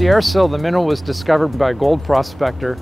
Sierrasil, the mineral was discovered by a gold prospector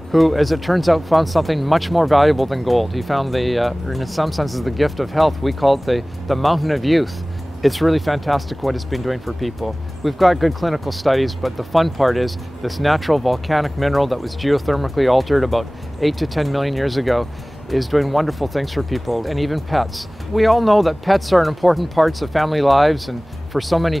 who, as it turns out, found something much more valuable than gold. He found the, uh, in some senses, the gift of health. We call it the, the mountain of youth. It's really fantastic what it's been doing for people. We've got good clinical studies, but the fun part is this natural volcanic mineral that was geothermically altered about 8 to 10 million years ago is doing wonderful things for people and even pets. We all know that pets are an important parts of family lives and for so many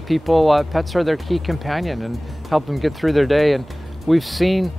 people, uh, pets are their key companion and help them get through their day. And we've seen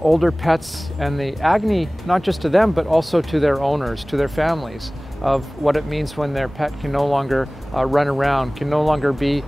older pets and the agony, not just to them, but also to their owners, to their families, of what it means when their pet can no longer uh, run around, can no longer be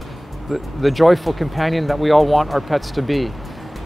the, the joyful companion that we all want our pets to be.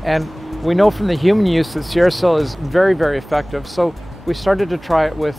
And we know from the human use that Sierrasil is very, very effective. So we started to try it with,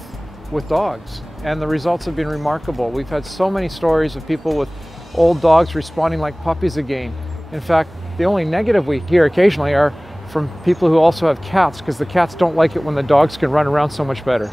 with dogs and the results have been remarkable. We've had so many stories of people with old dogs responding like puppies again. In fact, the only negative we hear occasionally are from people who also have cats because the cats don't like it when the dogs can run around so much better.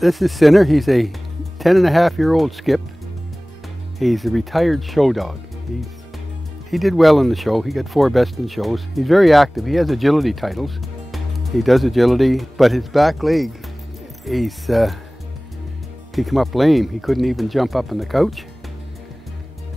This is Sinner. He's a 10 and a half year old skip. He's a retired show dog. He's, he did well in the show. He got four best in shows. He's very active. He has agility titles. He does agility, but his back leg, he's, uh, he come up lame. He couldn't even jump up on the couch.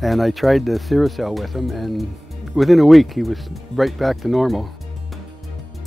And I tried the Sierrasil with him and within a week he was right back to normal.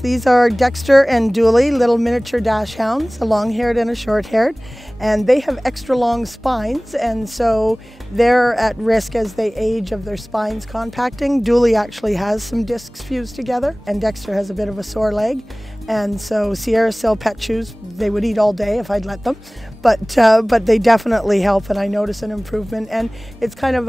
These are Dexter and Dooley, little miniature dachshunds, a long-haired and a short-haired, and they have extra long spines, and so they're at risk as they age of their spines compacting. Dooley actually has some discs fused together, and Dexter has a bit of a sore leg, and so Sierrasil pet chews, they would eat all day if I'd let them, but uh, but they definitely help, and I notice an improvement, and it's kind of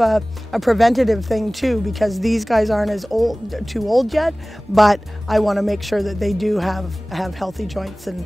a, a preventative thing too, because these guys aren't as old, too old yet, but I want to make sure that they do have, have healthy joints and,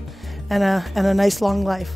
and, a, and a nice long life.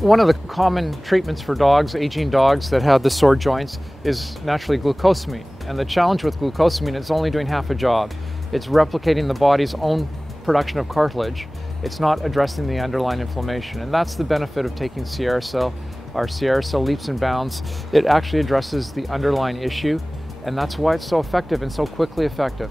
One of the common treatments for dogs, aging dogs that have the sore joints, is naturally glucosamine. And the challenge with glucosamine is only doing half a job. It's replicating the body's own production of cartilage. It's not addressing the underlying inflammation. And that's the benefit of taking Sierrasil. Our Sierrasil leaps and bounds. It actually addresses the underlying issue. And that's why it's so effective and so quickly effective.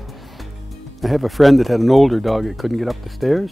I have a friend that had an older dog that couldn't get up the stairs.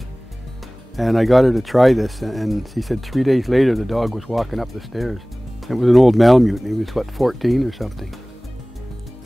And I got her to try this and she said three days later the dog was walking up the stairs. It was an old Malamute he was what, 14 or something.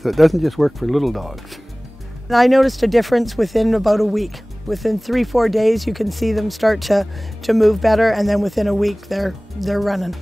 So it doesn't just work for little dogs. I noticed a difference within about a week. Within three, four days you can see them start to, to move better and then within a week they're, they're running.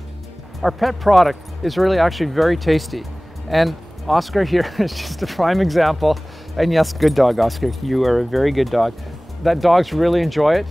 Our pet product is really actually very tasty. And Oscar here is just a prime example and yes, good dog, Oscar. You are a very good dog. That dogs really enjoy it.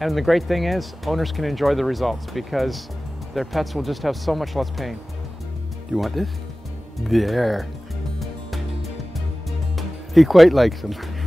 And the great thing is, owners can enjoy the results because their pets will just have so much less pain. Do you want this? There. He quite likes them.